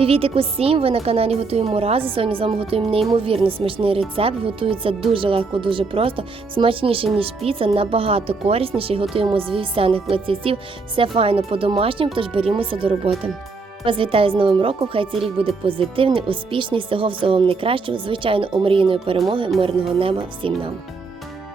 Привіт, усім! Ви на каналі Готуємо разу. Сьогодні з вами готуємо неймовірно смачний рецепт. Готується дуже легко, дуже просто, смачніше, ніж піца, набагато корисніше. Готуємо з вівсяних плацівців. Все файно по-домашньому, тож берімося до роботи. Вас вітаю з Новим роком. Хай цей рік буде позитивний, успішний, всього всього найкращого, звичайно, омріяної перемоги, мирного неба всім нам.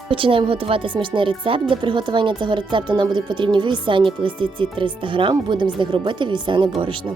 Починаємо готувати смачний рецепт. Для приготування цього рецепту нам будуть потрібні вівсяні пластиці 300 грам. Будемо з них робити вівсяне борошно.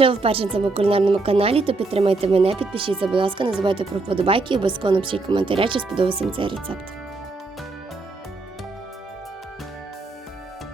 Якщо ви вперше на цьому кулінарному каналі, то підтримайте мене, підпишіться, будь ласка, не забувайте про вподобайки і обов'язково напишіть коментаря, чи сподобався цей рецепт.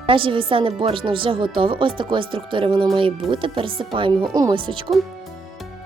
Наше вівсяне борошно вже готове. Ось такої структури воно має бути. Пересипаємо його у мисочку.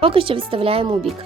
Поки що відставляємо у бік.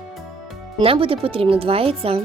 Нам буде потрібно 2 яйця.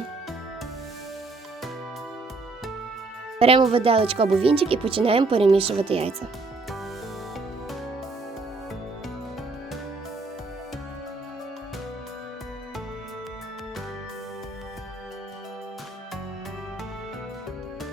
Беремо виделочку або вінчик і починаємо перемішувати яйця.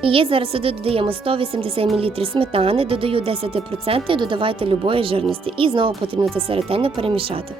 І зараз сюди додаємо 180 мл сметани, додаю 10%, додавайте любої жирності. І знову потрібно це все ретельно перемішати.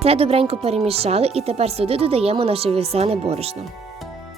Все добренько перемішали і тепер сюди додаємо наше вівсяне борошно.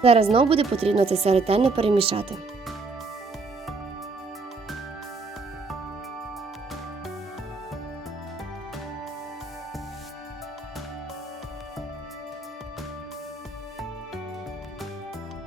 Зараз знову буде потрібно це все ретельно перемішати.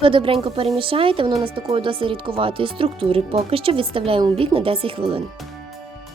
Ви добренько перемішаєте, воно у нас такої досить рідкуватої структури. Поки що відставляємо бік на 10 хвилин.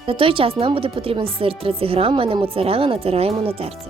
На той час нам буде потрібен сир 30 грам, а не моцарела натираємо на терці.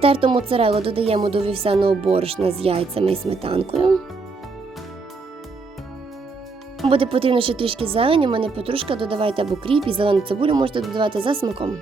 Терту моцарелу додаємо до вівсяного борошна з яйцями і сметанкою. Буде потрібно ще трішки зелені, мене петрушка додавайте або кріп і зелену цибулю можете додавати за смаком.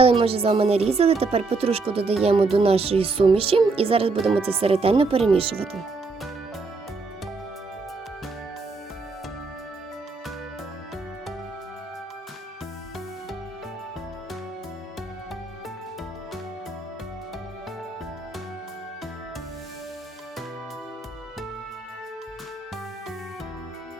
Але ми вже з вами нарізали. Тепер петрушку додаємо до нашої суміші і зараз будемо це все ретельно перемішувати.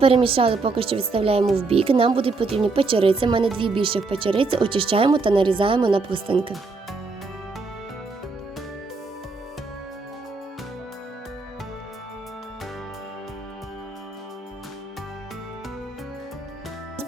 Перемішали, поки що відставляємо в бік. Нам будуть потрібні печериці. У мене дві більших печериці. Очищаємо та нарізаємо на пластинки.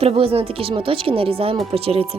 Приблизно на такі шматочки нарізаємо печериці.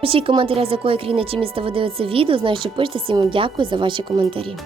Пишіть коментаря, з якої країни чи міста ви дивитеся відео. Знаю, що пишете. Всім вам дякую за ваші коментарі.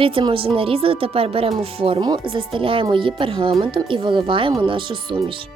Риця ми вже нарізали, тепер беремо форму, застеляємо її пергаментом і виливаємо нашу суміш.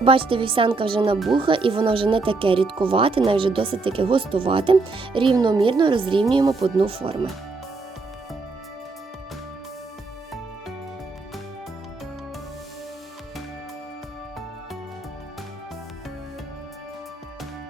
Бачите, вівсянка вже набуха і воно вже не таке рідкувате, навіть вже досить таке густувате. Рівномірно розрівнюємо по дну форми.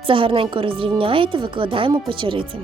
Це гарненько розрівняєте, викладаємо печериці.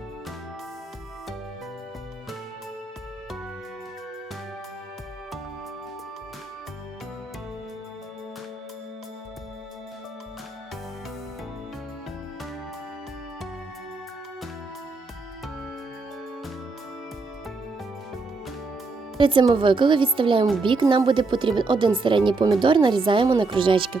При цьому виколи відставляємо в бік, нам буде потрібен один середній помідор, нарізаємо на кружечки.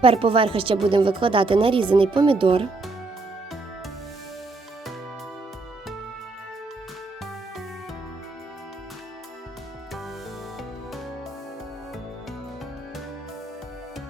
Тепер поверху ще будемо викладати нарізаний помідор.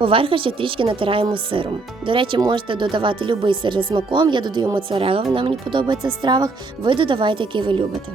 Поверху ще трішки натираємо сиром. До речі, можете додавати будь-який сир зі смаком. Я додаю моцарелу, вона мені подобається в стравах. Ви додавайте, який ви любите.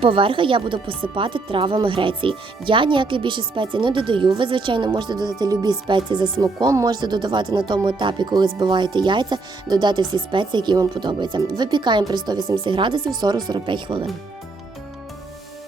Поверху я буду посипати травами Греції. Я ніяких більше спецій не додаю. Ви, звичайно, можете додати любі спеції за смаком, можете додавати на тому етапі, коли збиваєте яйця, додати всі спеції, які вам подобаються. Випікаємо при 180 градусів 40-45 хвилин.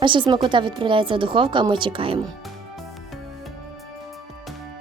Наша смакота відправляється в духовку, а ми чекаємо.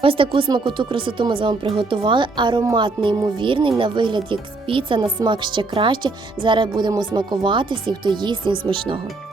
Ось таку смакоту красоту ми з вами приготували. Аромат неймовірний, на вигляд як піца, на смак ще краще. Зараз будемо смакувати всім, хто їсть всім смачного.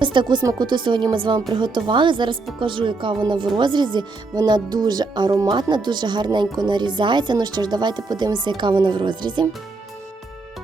Ось таку смакоту сьогодні ми з вами приготували. Зараз покажу, яка вона в розрізі. Вона дуже ароматна, дуже гарненько нарізається. Ну що ж, давайте подивимося, яка вона в розрізі.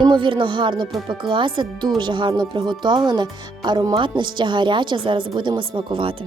Ймовірно, гарно пропеклася, дуже гарно приготовлена, ароматна, ще гаряча. Зараз будемо смакувати.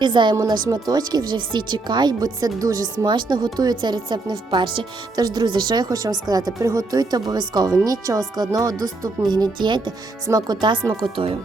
Різаємо на шматочки, вже всі чекають, бо це дуже смачно. Готую цей рецепт не вперше. Тож, друзі, що я хочу вам сказати? Приготуйте обов'язково. Нічого складного, доступні інгредієнти, смакота смакотою.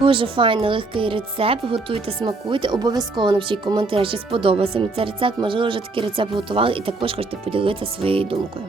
Дуже файний легкий рецепт. Готуйте, смакуйте. Обов'язково напишіть коментарі, чи сподобався цей рецепт. Можливо, вже такий рецепт готували і також хочете поділитися своєю думкою.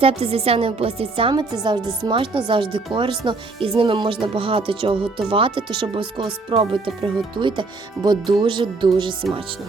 Рецепти з вівсяними пластівцями це завжди смачно, завжди корисно, і з ними можна багато чого готувати, тож обов'язково спробуйте, приготуйте, бо дуже-дуже смачно.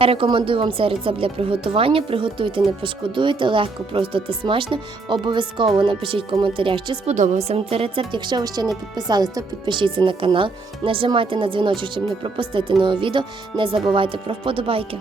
Я рекомендую вам цей рецепт для приготування. Приготуйте, не пошкодуйте, легко, просто та смачно. Обов'язково напишіть в коментарях, чи сподобався вам цей рецепт. Якщо ви ще не підписались, то підпишіться на канал, нажимайте на дзвіночок, щоб не пропустити нове відео. Не забувайте про вподобайки.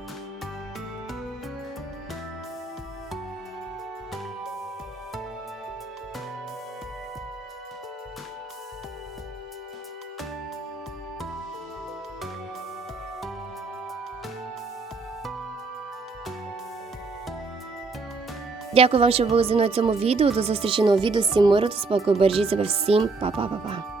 Дякую вам, що були зі мною в цьому відео. До зустрічі нового відео. Всім миру та спокою. Бережіть себе всім. Па-па-па-па.